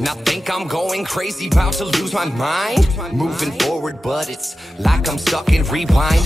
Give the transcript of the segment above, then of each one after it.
Now think I'm going crazy, about to lose my mind. Moving forward, but it's like I'm stuck in rewind.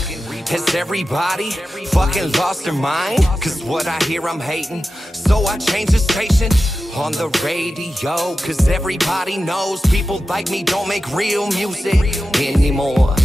Has everybody fucking lost their mind? Cause what I hear, I'm hating. So I change the station on the radio. Cause everybody knows people like me don't make real music anymore.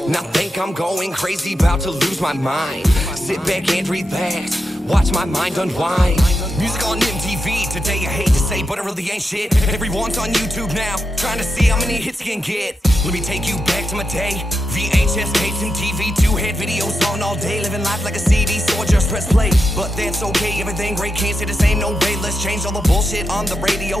Now think I'm going crazy, about to lose my mind. Sit back and relax, watch my mind unwind. Music on MTV today, I hate say, but it really ain't shit. Everyone's on YouTube now, trying to see how many hits you can get. Let me take you back to my day. VHS tapes and TV, two head videos on all day, living life like a CD, so I just press play. But that's okay, everything great, can't say the same, no way. Let's change all the bullshit on the radio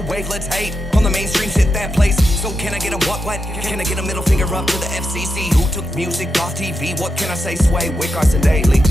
wave. Let's hate on the mainstream shit that place. So can I get a what? What? Can I get a middle finger up to the FCC who took music off TV? What can I say? Sway with Carson Daly.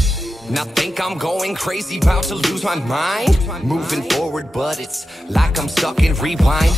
Now think I'm going crazy, about to lose my mind. Moving forward, but it's like I'm stuck in rewind.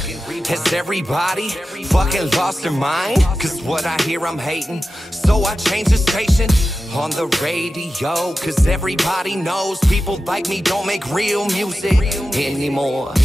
Has everybody fucking lost their mind? Cause what I hear, I'm hating. So I change the station on the radio. Cause everybody knows people like me don't make real music anymore.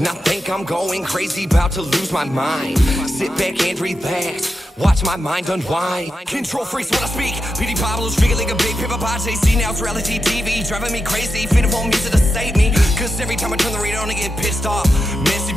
Now think I'm going crazy, about to lose my mind. Sit back and relax. Watch my mind unwind. Control freaks when I speak. PD Pablo's like a big paper Pache. See now it's reality TV. Driving me crazy. Fitful music to save me. Cause every time I turn the radio on, I get pissed off.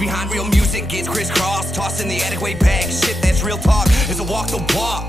Behind real music gets crisscrossed. Tossed in the attic way back. Shit, that's real talk. It's a walk the walk.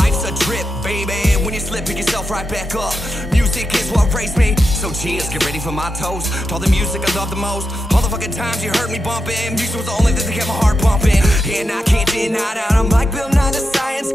Life's a trip, baby. When you slip, pick yourself right back up. Music is what raised me. So cheers, get ready for my toast. To all the music I love the most. All the fucking times you heard me bumping. Music was the only thing that kept my heart pumping. And I can't deny that I'm like Bill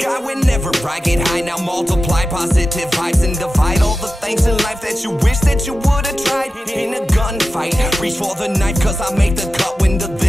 The guy. Whenever I get high, now multiply positive vibes and divide all the things in life that you wish that you would have tried in a gunfight. Reach for the knife, cause I make the cut when delivering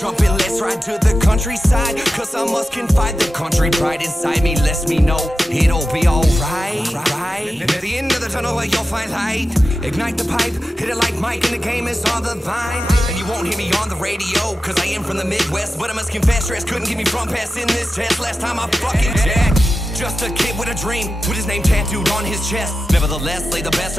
Trumpet, let's ride to the countryside. Cause I must confide the country pride inside me. Lets me know it'll be alright. Right. At the end of the tunnel, where you'll find light. Ignite the pipe, hit it like Mike, and the game is on the vine And you won't hear me on the radio. Cause I am from the Midwest. But I must confess, stress couldn't get me from passing this test. Last time I fucking checked. Just a kid with a dream, with his name tattooed on his chest. Nevertheless, lay the best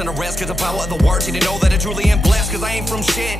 in the rest, cause the power of the words. You didn't know that I truly am blessed, cause I ain't from shit.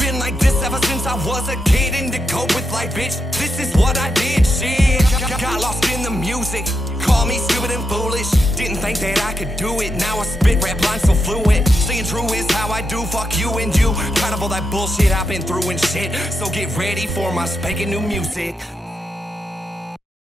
Been like this ever since I was a kid, and to cope with life, bitch. This is what I did, shit. Got lost in the music. Call me stupid and foolish. Didn't think that I could do it. Now I spit rap lines so fluent. Staying true is how I do. Fuck you and you. Kind of all that bullshit I've been through and shit. So get ready for my spanking new music.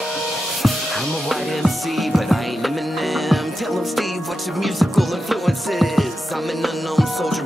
I'm a white MC, but I ain't Eminem. Tell him, Steve, what your musical influence is. I'm an unknown soldier,